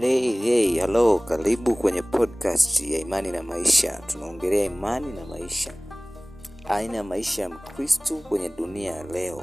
Hey, hey, hello, karibu kwenye podcast ya imani na maisha. Tunaongelea imani na maisha, aina ya maisha ya Mkristu kwenye dunia ya leo.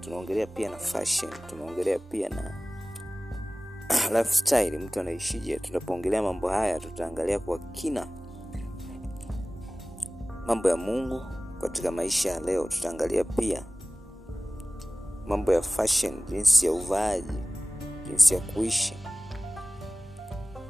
Tunaongelea pia na fashion, tunaongelea pia na lifestyle, mtu anaishije. Tunapoongelea mambo haya, tutaangalia kwa kina mambo ya Mungu katika maisha ya leo. Tutaangalia pia mambo ya fashion, jinsi ya uvaaji, jinsi ya kuishi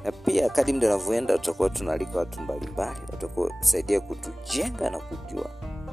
na pia kadi muda unavyoenda tutakuwa tunaalika watu mbalimbali watakuwa kusaidia kutujenga na kujua.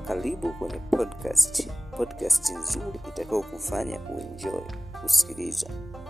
Karibu kwenye podcast. Podcast nzuri itakao kufanya uenjoy kusikiliza.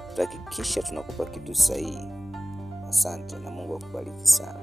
Tutahakikisha tunakupa kitu sahihi. Asante na mungu akubariki sana